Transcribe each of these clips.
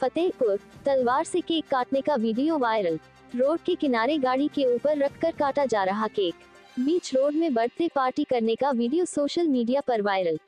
फतेहपुर, तलवार से केक काटने का वीडियो वायरल। रोड के किनारे गाड़ी के ऊपर रखकर काटा जा रहा केक। बीच रोड में बर्थडे पार्टी करने का वीडियो सोशल मीडिया पर वायरल।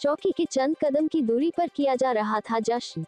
चौकी के चंद कदम की दूरी पर किया जा रहा था जश्न।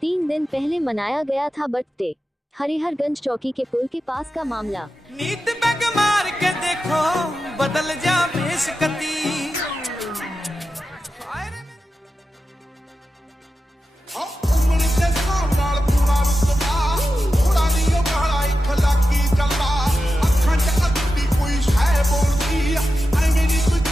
तीन दिन पहले मनाया गया था बर्थडे। हरिहरगंज चौकी के पुल के पास का मामला। मार के देखो।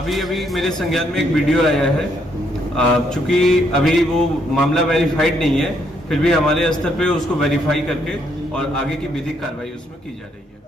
अभी अभी मेरे संज्ञान में एक वीडियो आया है। चूँकि अभी वो मामला वेरीफाइड नहीं है, फिर भी हमारे स्तर पे उसको वेरीफाई करके और आगे की विधिक कार्रवाई उसमें की जा रही है।